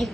เขา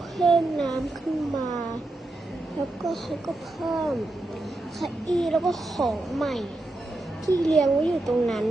เพิ่มน้ำขึ้นมา แล้วก็เขาก็เพิ่มเก้าอี้แล้วก็ของใหม่ ที่เรียงไว้อยู่ตรงนั้น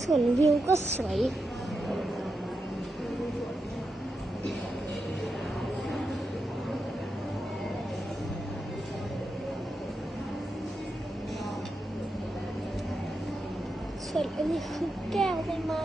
ส่วนวิวก็สวย ส่วนอันนี้คือแก้วใบไม้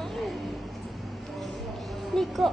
นี่ก็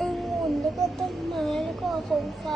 องุ่นแล้วก็ต้นไม้แล้วก็โคมไฟ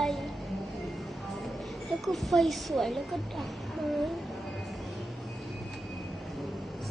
แล้วก็ไฟสวยแล้วก็ดอกไม้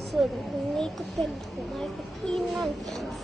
ส่วนตรงนี้ก็เป็นถุงไม้กับที่นั่ง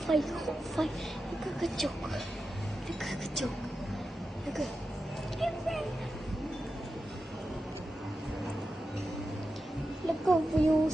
ไฟโคมไฟแล้วก็กระจกแล้วก็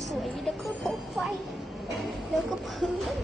สวยแล้วก็โคมไฟ แล้วก็พื้น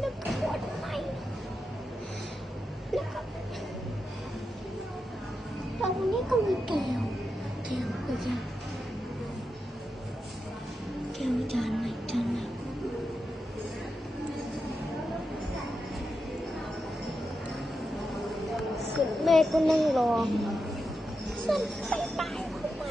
แล้วก็ขวดไม้แล้วก็ตรงนี้ก็มีแก้วแก้วก็แก้วแก้วจานไหนจานไหนส่วนแม่ก็นั่งรอส่วนไปไปเข้าไป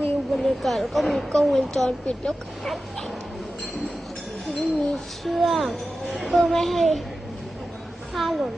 วิวบรรยากาศแล้วก็มีกล้องวงจรปิดแล้วก็ไม่มีเชือกเพื่อไม่ให้ผ้าหล่น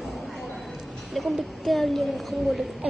แล้วก็มีแก้วเรียงข้างบนแล้วก็แอ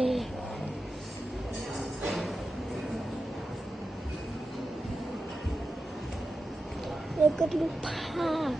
แล้วก็รูปภาพ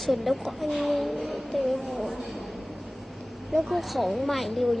ส่วนแล้วก็อันนี้เต็มไปหมดแล้วก็ของใหม่เลย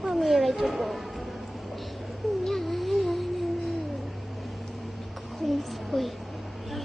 ว่ามีอะไรจะบอกง่ายๆก็คงฟุย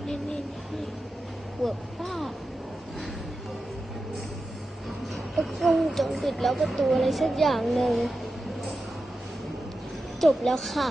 นี่นี่นี่ เวิร์กป้าไอ้กล้องจงปิดแล้วประตูอะไรสักอย่างหนึ่ง จบแล้วค่ะ